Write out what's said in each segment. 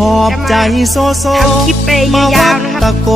หอบใจโซโซทำคลิปไปมายาวัวดๆนะครับตะโก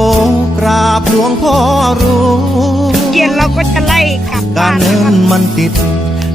กราบหลวงพ่อรู้เย็นเราก็จะไล่กลับกาบ้ารนเงินะครับนมันติด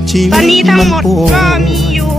ชีตอนวินี้ตทั้งมันหมดปวก็ดมีอยู่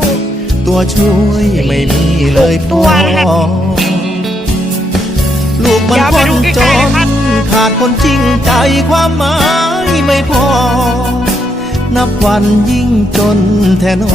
ตัวช่วยไม่มีเลยพตัอวนะครับลูกมันเดี๋ยวคไปนดูใกจล้ๆนนะครับขาดคนจริงใจความหมายไม่พอ นับวันยิ่งจนแทนอ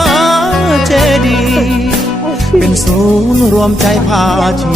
ศูนย์รวมใจพาชี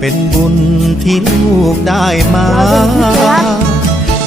เป็นบุญที่ลูกได้มา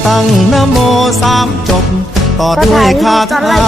ตั้งนะโมสามจบ ต่อด้วยคาถา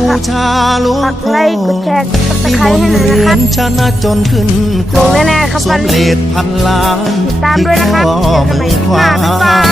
บูชาหลวงฝากพ่อไลค์กดแชร์กดติดที่ตามบนให้หน่อยเรืนะคอรับนชนะจนขึ้นคลงแน่ๆครับสวัมนนี้เด็จพันล้านติดตามด้วยนะครับที่เจอข้อกันใหม่มือคลิปขหวาน้าบ๊ายบาย